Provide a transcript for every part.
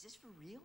Is this for real?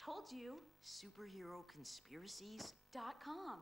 Told you. Superhero conspiracies? Dot com.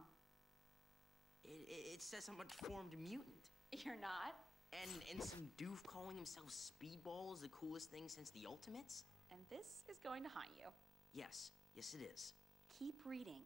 It, it, it says I'm a deformed mutant. You're not. And, and some doof calling himself Speedball is the coolest thing since the Ultimates? And this is going to haunt you. Yes, yes it is. Keep reading.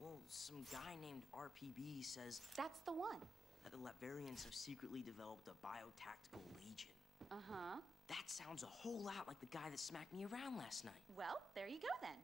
Well, some guy named RPB says That's the one. that the Latverians have secretly developed a biotactical legion. Uh huh. That sounds a whole lot like the guy that smacked me around last night. Well, there you go then.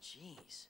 Jeez.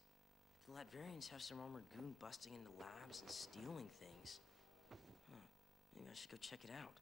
The Latverians have some armored goon busting into labs and stealing things. Huh. Maybe I should go check it out.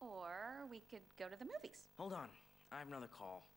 Or we could go to the movies. Hold on. I have another call.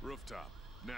Rooftop, now.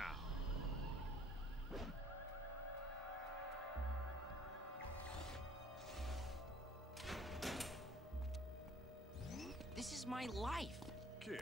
This is my life. Kid,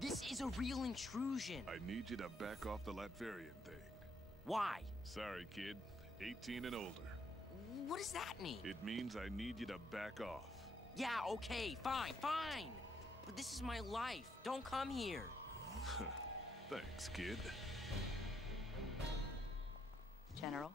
This is a real intrusion. I need you to back off the Latverian thing. Why? Sorry, kid. 18 and older. What does that mean? It means I need you to back off. Yeah, okay, fine, fine. But this is my life. Don't come here. Thanks, kid. General,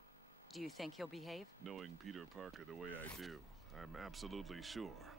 do you think he'll behave? Knowing Peter Parker the way I do, I'm absolutely sure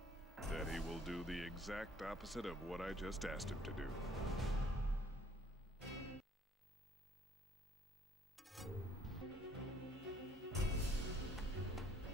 that he will do the exact opposite of what I just asked him to do.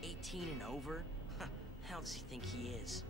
Eighteen and over? How does he think he is?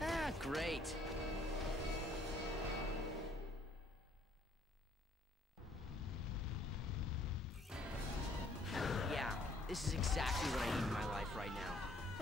Ah, great.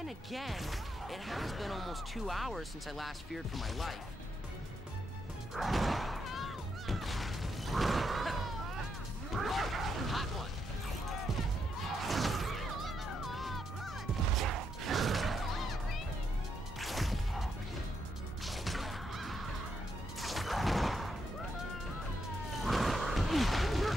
Then again, it has been almost two hours since I last feared for my life.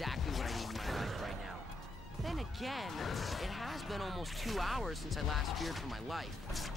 Exactly what I need in my life right now. Then again, it has been almost two hours since I last feared for my life.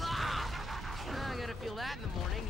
Ah, I gotta feel that in the morning.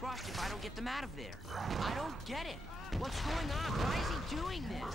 Crushed if I don't get them out of there. I don't get it. What's going on? Why is he doing this?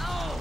No!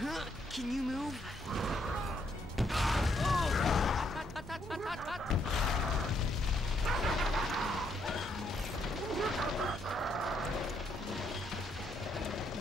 Huh, Can you move?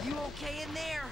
You okay in there?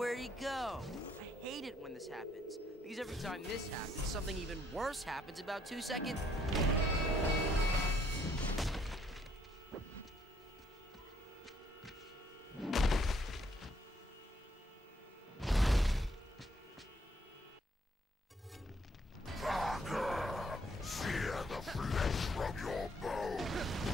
Where'd he go? I hate it when this happens. Because every time this happens, something even worse happens about two seconds.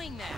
Doing that.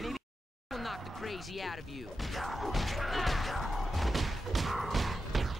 Maybe will knock the crazy out of you.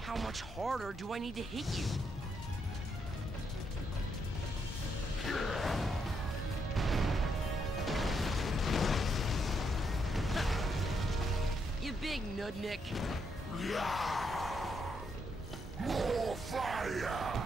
How much harder do I need to hit you? You big nudnik. More fire!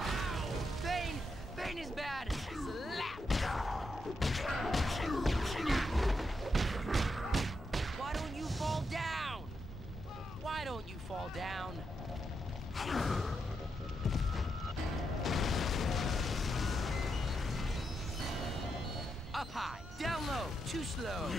Bane! Bane is bad! Slap! Why don't you fall down? Why don't you fall down? Up high, down low, too slow.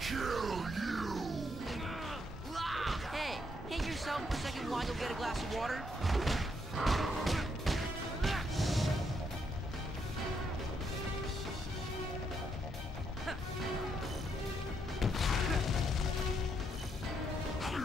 Kill you! Hit yourself for a second while you'll get a glass of water.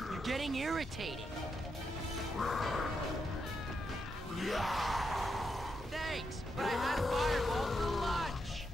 You're getting irritating. Thanks, but I had a fireball for lunch.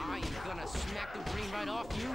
I am gonna smack the green right off you.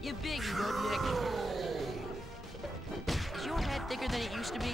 You big nudnik. Is your head thicker than it used to be?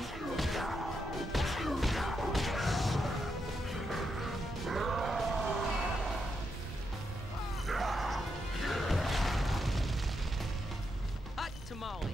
Hot tamale.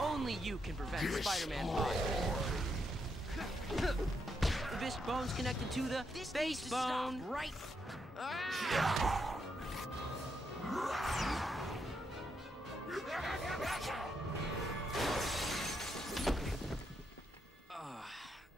Only you can prevent Spider-Man fire. The Vis bone's connected to the base bone. right. Ah,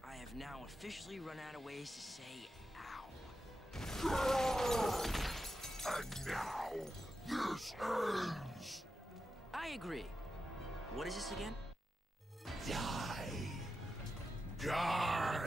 I have now officially run out of ways to say ow. And now, this ends! I agree. What is this again? Die! Die!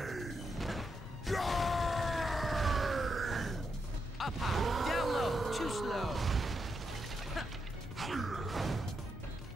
Die! Up high, down low, too slow.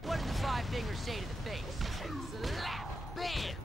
what did the five fingers say to the face? Slap! Bam!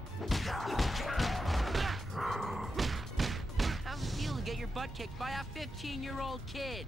How's it feel to get your butt kicked by a 15-year-old kid?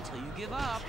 Until you give up.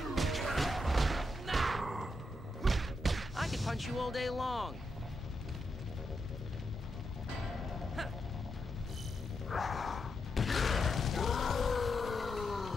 I could punch you all day long.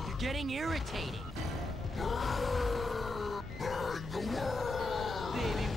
You're getting irritating. Baby,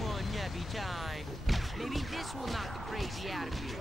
one nappy time. Maybe this will knock the crazy out of you.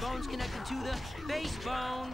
Bone's connected to the base bone.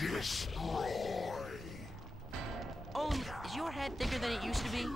Destroy. Oh, is your head thicker than it used to be?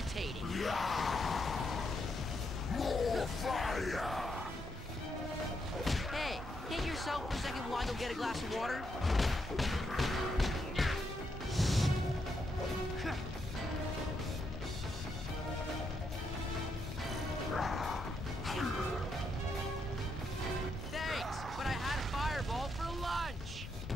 Irritating. More fire. Hey, hit yourself for a second while I go get a glass of water.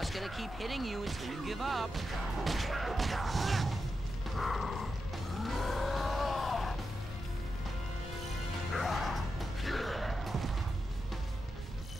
Just gonna keep hitting you until you give up.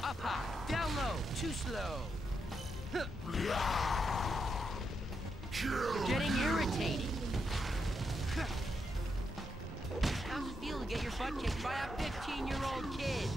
Up high, down low, too slow. You're getting irritating. How's it feel to get your butt kicked by a 15-year-old kid?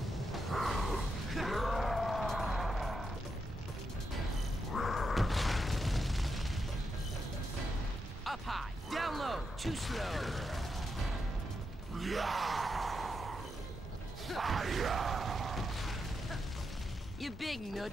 Too slow. You big nut.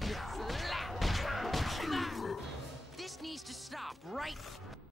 This needs to stop right